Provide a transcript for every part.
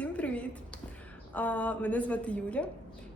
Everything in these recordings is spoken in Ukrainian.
Всім привіт! Мене звати Юля,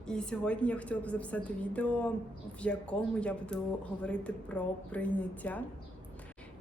і сьогодні я хотіла б записати відео, в якому я буду говорити про прийняття.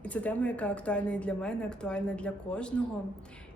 І це тема, яка актуальна і для мене, актуальна для кожного.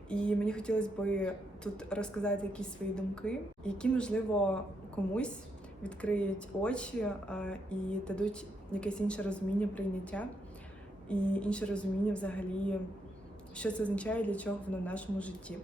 І мені хотілося б тут розказати якісь свої думки, які, можливо, комусь відкриють очі і дадуть якесь інше розуміння прийняття і інше розуміння взагалі, що це означає, для чого воно в нашому житті.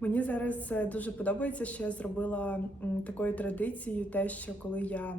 Мені зараз е, дуже подобається, що я зробила такою традицією те, що коли я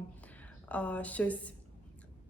а, щось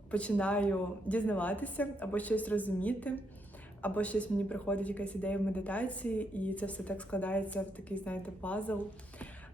починаю дізнаватися або щось розуміти, або щось мені приходить якась ідея в медитації, і це все так складається в такий, знаєте, пазл.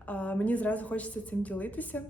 А, мені зразу хочеться цим ділитися,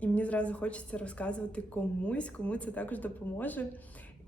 і мені зразу хочеться розказувати комусь, кому це також допоможе.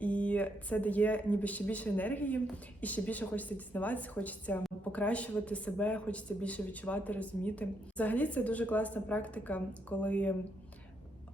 І це дає ніби ще більше енергії, і ще більше хочеться дізнаватися, хочеться покращувати себе, хочеться більше відчувати, розуміти. Взагалі це дуже класна практика, коли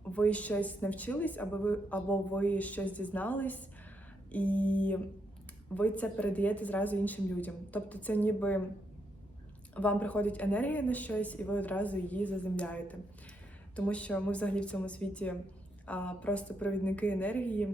ви щось навчились, або ви або ви щось дізнались, і ви це передаєте зразу іншим людям. Тобто, це ніби вам приходить енергія на щось, і ви одразу її заземляєте. Тому що ми взагалі в цьому світі а, просто провідники енергії.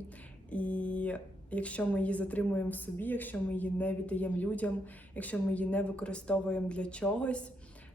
І якщо ми її затримуємо в собі, якщо ми її не віддаємо людям, якщо ми її не використовуємо для чогось,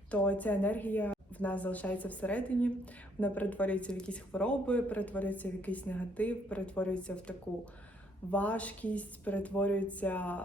то ця енергія в нас залишається всередині, вона перетворюється в якісь хвороби, перетворюється в якийсь негатив, перетворюється в таку важкість, перетворюється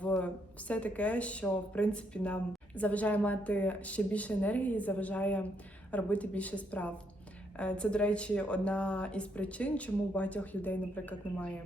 в все таке, що в принципі нам заважає мати ще більше енергії, заважає робити більше справ. Е, Це, до речі, одна із причин, чому у багатьох людей, наприклад, немає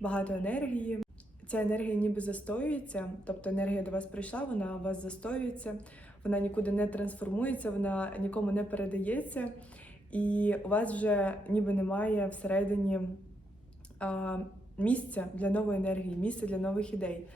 багато енергії. Ця енергія ніби застоюється, тобто енергія до вас прийшла, вона у вас застоюється, вона нікуди не трансформується, вона нікому не передається, і у вас вже ніби немає всередині а, місця для нової енергії, місця для нових ідей.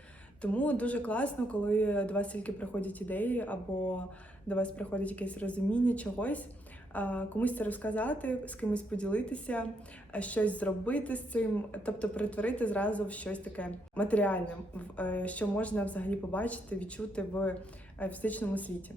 Тому дуже класно, коли до вас тільки приходять ідеї, або до вас приходить якесь розуміння чогось комусь це розказати, з кимось поділитися, щось зробити з цим, тобто перетворити зразу в щось таке матеріальне, е, що можна взагалі побачити, відчути в е, фізичному світі.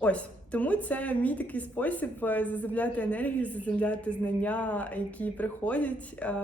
Ось тому це мій такий спосіб е, заземляти енергію, заземляти знання, які приходять, е,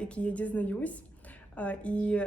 які я дізнаюсь. Е, І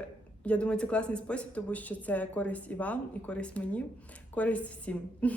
я думаю, це класний спосіб, тому що це користь і вам, і користь мені, користь всім.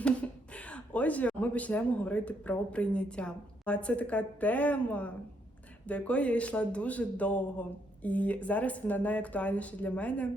Отже, ми почнемо говорити про прийняття. А це така тема, до якої я йшла дуже довго. І зараз вона найактуальніша для мене,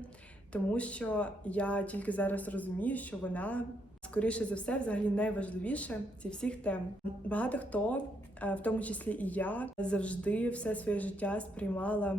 тому що я тільки зараз розумію, що вона скоріше за все взагалі найважливіша зі всіх тем. Багато хто, в тому числі і я, завжди все своє життя сприймала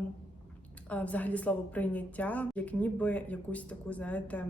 взагалі слово прийняття як ніби якусь таку, знаєте,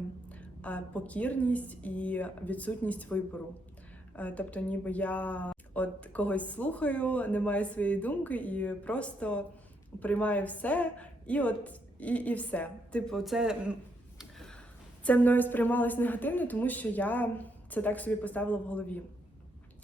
е, покірність і відсутність вибору. Е, Тобто, ніби я от когось слухаю, не маю своєї думки і просто приймаю все, і от і, і все. Типу, це, це мною сприймалось негативно, тому що я це так собі поставила в голові.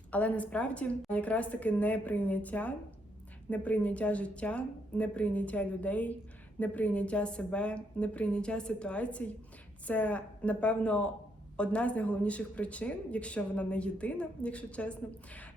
Але насправді якраз таки неприйняття, неприйняття життя, неприйняття людей, неприйняття себе, неприйняття ситуацій це напевно одна з найголовніших причин, якщо вона не єдина, якщо чесно,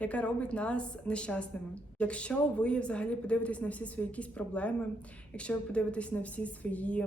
яка робить нас нещасними. Якщо ви взагалі подивитесь на всі свої якісь проблеми, якщо ви подивитесь на всі свої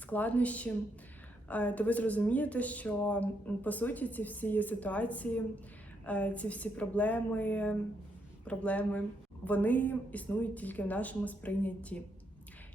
складнощі, е, то ви зрозумієте, що по суті ці всі ситуації, е, ці всі проблеми, проблеми, вони існують тільки в нашому сприйнятті.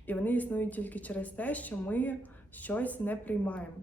І вони існують тільки через те, що ми щось не приймаємо.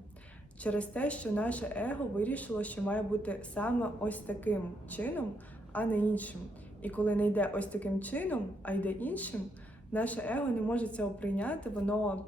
Через те, що наше его вирішило, що має бути саме ось таким чином, а не іншим. І коли не йде ось таким чином, а йде іншим, наше его не може цього прийняти, воно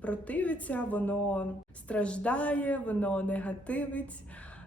противиться, воно страждає, воно негативить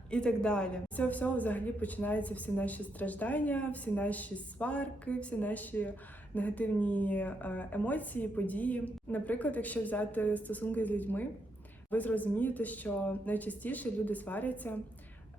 і так далі. З цього всього взагалі починаються всі наші страждання, всі наші сварки, всі наші негативні е, емоції, події. Наприклад, якщо взяти стосунки з людьми, ви зрозумієте, що найчастіше люди сваряться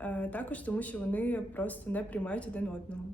е, також тому, що вони просто не приймають один одного.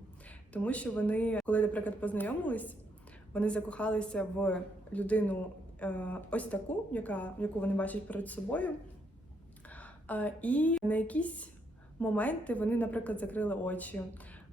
Тому що вони, коли, наприклад, познайомились, вони закохалися в людину е, ось таку, яка, яку вони бачать перед собою. І на якісь моменти вони, наприклад, закрили очі,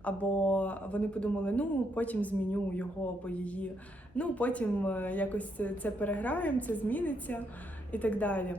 або вони подумали, ну потім зміню його або її, ну потім е, якось це- переграємо, це зміниться і так далі.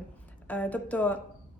Е, Тобто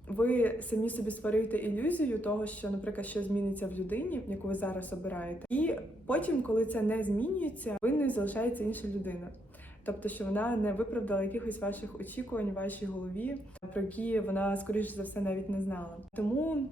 ви самі собі створюєте ілюзію того, що, наприклад, що зміниться в людині, яку ви зараз обираєте, і потім, коли це не змінюється, винною залишається інша людина. Тобто, що вона не виправдала якихось ваших очікувань вашій голові, про які вона, скоріш за все, навіть не знала. Тому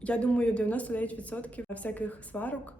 я думаю, 99% всяких сварок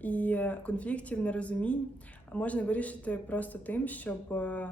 і конфліктів, нерозумінь можна вирішити просто тим, щоб е,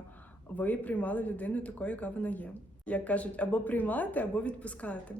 ви приймали людину такою, яка вона є. Як кажуть, або приймати, або відпускати.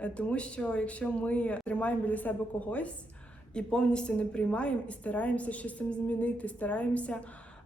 Е, Тому що якщо ми тримаємо біля себе когось і повністю не приймаємо, і стараємося щось там змінити, стараємося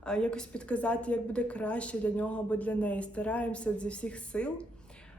е, якось підказати, як буде краще для нього або для неї, стараємося зі всіх сил,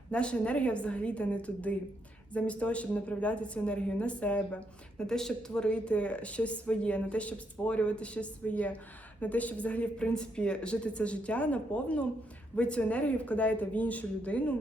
наша енергія взагалі йде не туди. Замість того, щоб направляти цю енергію на себе, на те, щоб творити щось своє, на те, щоб створювати щось своє, на те, щоб взагалі, в принципі, жити це життя наповну, ви цю енергію вкладаєте в іншу людину,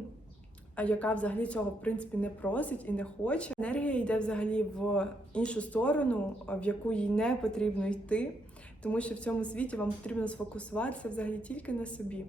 а яка взагалі цього в принципі не просить і не хоче. Енергія йде взагалі в іншу сторону, в яку їй не потрібно йти, тому що в цьому світі вам потрібно сфокусуватися взагалі тільки на собі.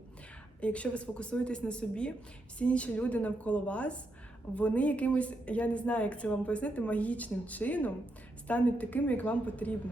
Якщо ви сфокусуєтесь на собі, всі інші люди навколо вас, вони якимось, я не знаю, як це вам пояснити, магічним чином стануть такими, як вам потрібно.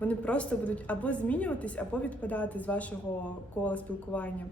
Вони просто будуть або змінюватись, або відпадати з вашого кола спілкування,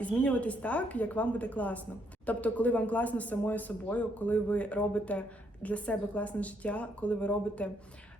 і змінюватись так, як вам буде класно. Тобто, коли вам класно самою собою, коли ви робите для себе класне життя, коли ви робите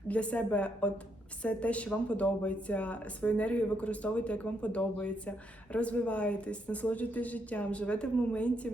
для себе от все те, що вам подобається, свою енергію використовуєте, як вам подобається, розвиваєтесь, насолоджуєтесь життям, живете в моменті,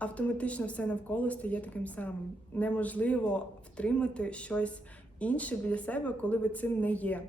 автоматично все навколо стає таким самим. Неможливо втримати щось інше для себе, коли ви цим не є.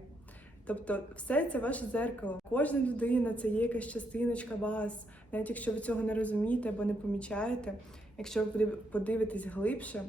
Тобто, все це ваше дзеркало. Кожна людина це є якась частиночка вас, навіть якщо ви цього не розумієте або не помічаєте. Якщо ви подивитесь глибше,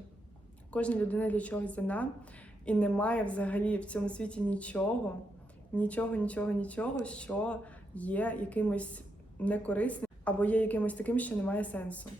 кожна людина для чогось дана, і немає взагалі в цьому світі нічого, нічого, нічого, нічого, що є якимось некорисним або є якимось таким, що не має сенсу.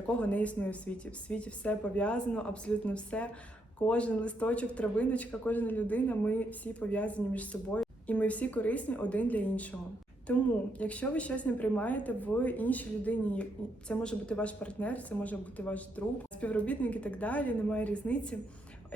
Такого не існує в світі. В світі все пов'язано, абсолютно все. Кожен листочок, травиночка, кожна людина, ми всі пов'язані між собою, і ми всі корисні один для іншого. Тому, якщо ви щось не приймаєте в іншій людині, це може бути ваш партнер, це може бути ваш друг, співробітник і так далі, немає різниці.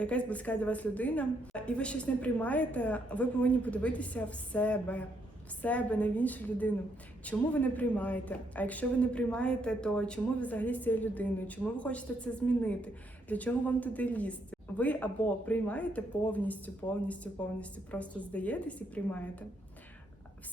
Якась близька для вас людина, і ви щось не приймаєте, ви повинні подивитися в себе, в себе, не в іншу людину. Чому ви не приймаєте? А якщо ви не приймаєте, то чому ви взагалі з цією людиною? Чому ви хочете це змінити? Для чого вам туди лізти? Ви або приймаєте повністю, повністю, повністю, просто здаєтесь і приймаєте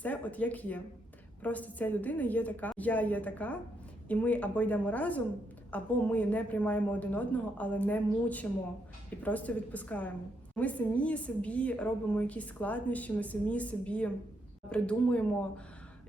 все от як є. Просто ця людина є така, я є така, і ми або йдемо разом, або ми не приймаємо один одного, але не мучимо і просто відпускаємо. Ми самі собі робимо якісь складнощі, ми самі собі придумуємо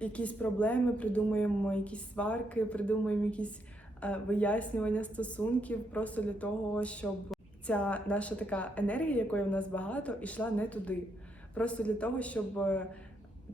якісь проблеми, придумуємо якісь сварки, придумуємо якісь е, вияснювання стосунків просто для того, щоб ця наша така енергія, якої в нас багато, ішла не туди. Просто для того, щоб е,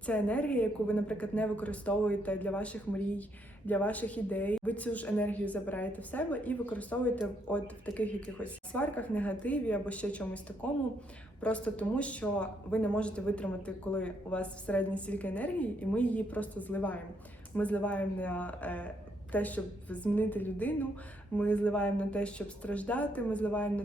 ця енергія, яку ви, наприклад, не використовуєте для ваших мрій, для ваших ідей, ви цю ж енергію забираєте в себе і використовуєте от в таких якихось сварках, негативі або ще чомусь такому, просто тому що ви не можете витримати, коли у вас всередині стільки енергії, і ми її просто зливаємо. Ми зливаємо на е, те, щоб змінити людину. Ми зливаємо на те, щоб страждати. Ми зливаємо на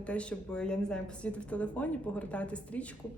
те, щоб я не знаю, посидіти в телефоні, погортати стрічку.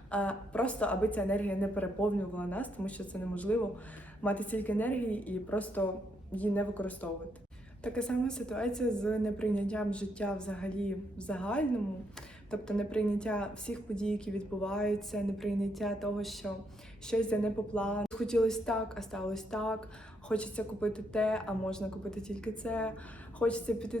А просто аби ця енергія не переповнювала нас, тому що це неможливо мати стільки енергії і просто її не використовувати. Така сама ситуація з неприйняттям життя взагалі в загальному, тобто неприйняття всіх подій, які відбуваються, неприйняття того, що щось йде не по плану. Хотілося так, а сталося так. Хочеться купити те, а можна купити тільки це. Хочеться піти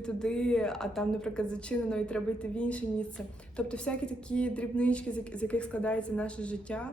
туди, а там, наприклад, зачинено і треба йти в інше місце. Тобто, всякі такі дрібнички, з яких складається наше життя,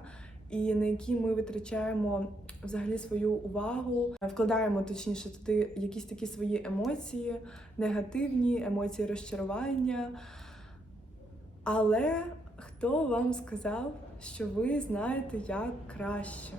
і на які ми витрачаємо взагалі свою увагу, вкладаємо точніше туди якісь такі свої емоції, негативні емоції розчарування. Але хто вам сказав, що ви знаєте як краще?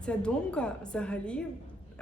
Ця думка взагалі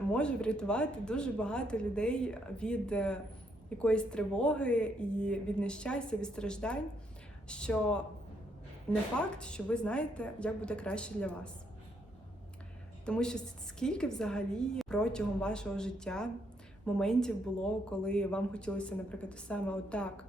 може врятувати дуже багато людей від е, якоїсь тривоги і від нещастя, від страждань, що не факт, що ви знаєте, як буде краще для вас. Тому що скільки взагалі протягом вашого життя моментів було, коли вам хотілося, наприклад, саме отак,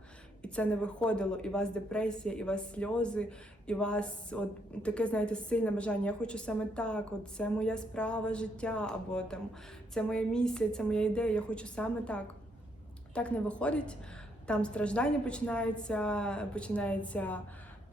і це не виходило, і у вас депресія, і у вас сльози, і у вас от таке, знаєте, сильне бажання. Я хочу саме так, от це моя справа життя, або там це моя місія, це моя ідея, я хочу саме так. Так не виходить. Там страждання починається, починається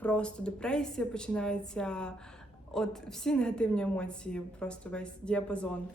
просто депресія, починається от всі негативні емоції, просто весь діапазон.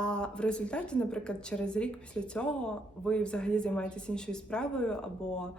А в результаті, наприклад, через рік після цього ви взагалі займаєтесь іншою справою, або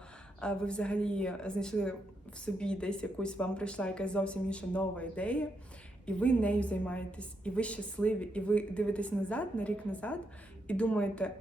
е, ви взагалі знайшли в собі десь якусь вам прийшла якась зовсім інша нова ідея, і ви нею займаєтесь, і ви щасливі, і ви дивитесь назад на рік назад і думаєте.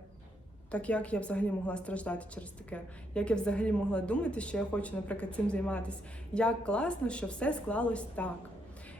Так як я взагалі могла страждати через таке? Як я взагалі могла думати, що я хочу, наприклад, цим займатися? Як класно, що все склалось так.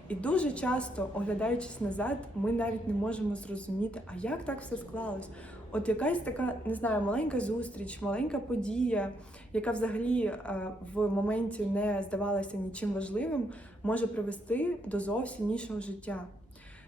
І дуже часто, оглядаючись назад, ми навіть не можемо зрозуміти, а як так все склалось. От якась така, не знаю, маленька зустріч, маленька подія, яка взагалі е, в моменті не здавалася нічим важливим, може привести до зовсім іншого життя.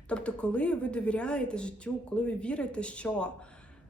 Тобто, коли ви довіряєте життю, коли ви вірите, що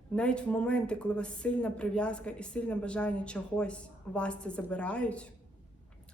навіть в моменти, коли у вас сильна прив'язка і сильне бажання чогось, вас це забирають,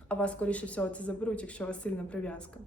а вас, скоріше всього, це заберуть, якщо у вас сильна прив'язка.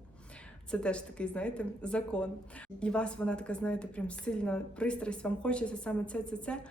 Це теж такий, знаєте, закон. І вас вона така, знаєте, прям сильна пристрасть, вам хочеться саме це, це, це.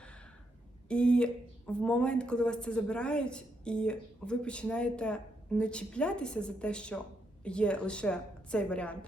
І в момент, коли вас це забирають, і ви починаєте не чіплятися за те, що є лише цей варіант,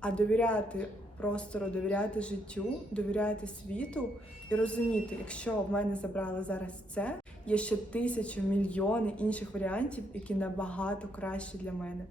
а довіряти простору, довіряти життю, довіряти світу і розуміти, якщо в мене забрали зараз це, є ще тисячу мільйони інших варіантів, які набагато кращі для мене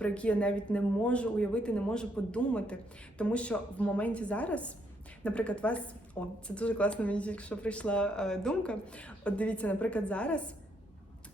про які я навіть не можу уявити, не можу подумати. Тому що в моменті зараз, наприклад, вас, о, це дуже класно, мені тільки що прийшла е, думка. От дивіться, наприклад, зараз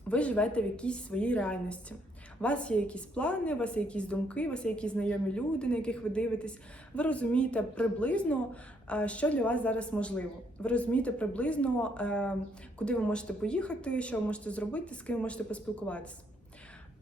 ви живете в якійсь своїй реальності. У вас є якісь плани, у вас є якісь думки, у вас є якісь знайомі люди, на яких ви дивитесь. Ви розумієте приблизно, е, що для вас зараз можливо. Ви розумієте приблизно, е, куди ви можете поїхати, що ви можете зробити, з ким ви можете поспілкуватися.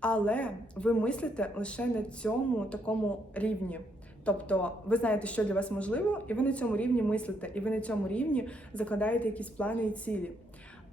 Але ви мислите лише на цьому такому рівні. Тобто ви знаєте, що для вас можливо, і ви на цьому рівні мислите, і ви на цьому рівні закладаєте якісь плани і цілі.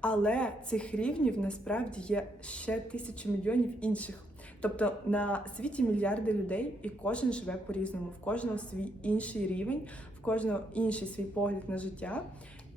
Але цих рівнів насправді є ще тисячу мільйонів інших. Тобто на світі мільярди людей, і кожен живе по-різному, в кожного свій інший рівень, в кожного інший свій погляд на життя.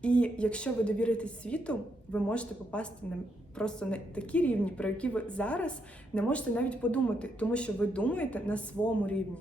І якщо ви довіритесь світу, ви можете попасти на просто на такі рівні, про які ви зараз не можете навіть подумати, тому що ви думаєте на своєму рівні.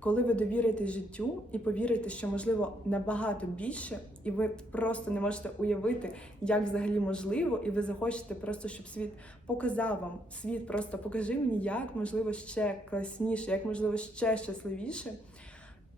Коли ви довірите життю і повірите, що можливо набагато більше, і ви просто не можете уявити, як взагалі можливо, і ви захочете просто, щоб світ показав вам світ, просто покажи мені, як можливо ще класніше, як можливо ще щасливіше.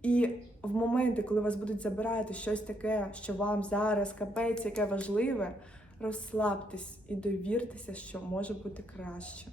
І в моменти, коли вас будуть забирати щось таке, що вам зараз капець, яке важливе, розслабтесь і довіртеся, що може бути краще.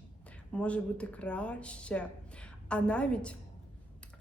Може бути краще. А навіть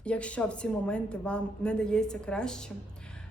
якщо в ці моменти вам не дається краще,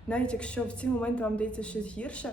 навіть якщо в ці моменти вам дається щось гірше,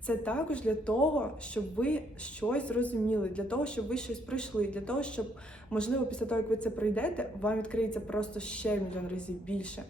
це також для того, щоб ви щось зрозуміли, для того, щоб ви щось пройшли, для того, щоб, можливо, після того, як ви це пройдете, вам відкриється просто ще мільйон разів більше.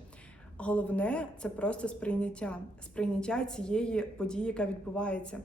Головне це просто сприйняття, сприйняття цієї події, яка відбувається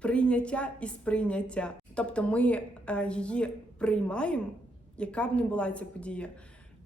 прийняття і сприйняття. Тобто ми е, її приймаємо, яка б не була ця подія,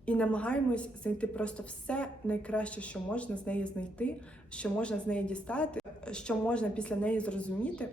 і намагаємось знайти просто все найкраще, що можна з неї знайти, що можна з неї дістати, що можна після неї зрозуміти.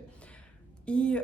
І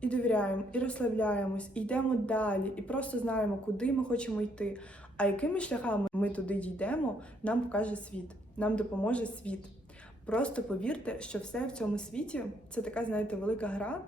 і довіряємо, і розслабляємось, і йдемо далі, і просто знаємо, куди ми хочемо йти. А якими шляхами ми туди дійдемо, нам покаже світ, нам допоможе світ. Просто повірте, що все в цьому світі це така, знаєте, велика гра,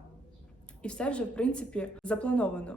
і все вже, в принципі, заплановано.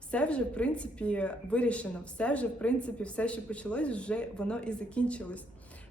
Все вже, в принципі, вирішено, все вже, в принципі, все, що почалось, вже воно і закінчилось.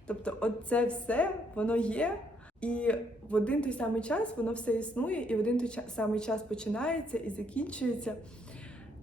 Тобто, от це все воно є, і в один той самий час воно все існує, і в один той самий час починається і закінчується.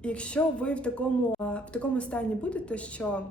Якщо ви в такому, в такому стані будете, що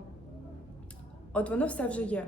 от воно все вже є.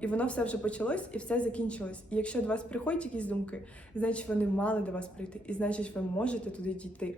І воно все вже почалось і все закінчилось. І якщо до вас приходять якісь думки, значить вони мали до вас прийти, і значить ви можете туди дійти.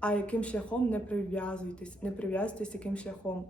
А яким шляхом не прив'язуйтесь, не прив'язуйтесь яким шляхом.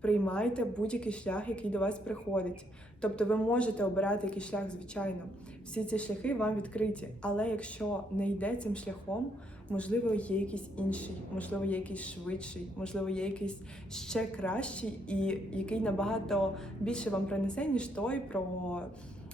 Приймайте будь-який шлях, який до вас приходить. Тобто ви можете обирати якийсь шлях, звичайно. Всі ці шляхи вам відкриті. Але якщо не йде цим шляхом, можливо, є якийсь інший, можливо, є якийсь швидший, можливо, є якийсь ще кращий, і який набагато більше вам принесе, ніж той, про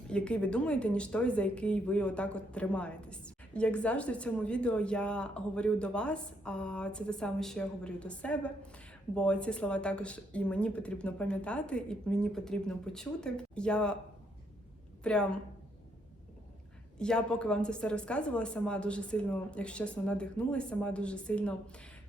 який ви думаєте, ніж той, за який ви отак от тримаєтесь. Як завжди, в цьому відео я говорю до вас, а це те саме, що я говорю до себе. Бо ці слова також і мені потрібно пам'ятати, і мені потрібно почути. Я прям я поки вам це все розказувала, сама дуже сильно, якщо чесно, надихнулася, сама дуже сильно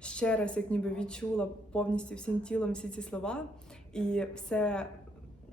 ще раз, як ніби відчула повністю всім тілом всі ці слова, і все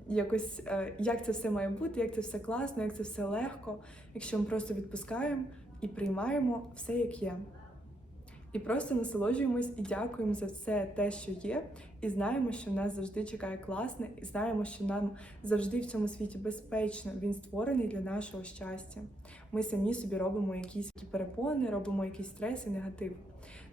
якось е, як це все має бути, як це все класно, як це все легко, якщо ми просто відпускаємо і приймаємо все як є. І просто насолоджуємось і дякуємо за все те, що є, і знаємо, що нас завжди чекає класне, і знаємо, що нам завжди в цьому світі безпечно. Він створений для нашого щастя. Ми самі собі робимо якісь перепони, робимо якісь стреси, негатив.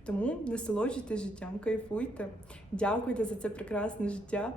Тому насолоджуйтесь життям, кайфуйте, дякуйте за це прекрасне життя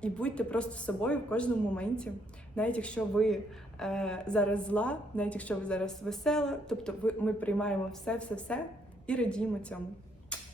і будьте просто собою в кожному моменті. Навіть якщо ви е, зараз зла, навіть якщо ви зараз весела, тобто ви, ми приймаємо все, все, все і радіємо цьому.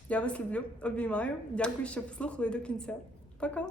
Я вас люблю, обіймаю. Дякую, що послухали до кінця. Пока!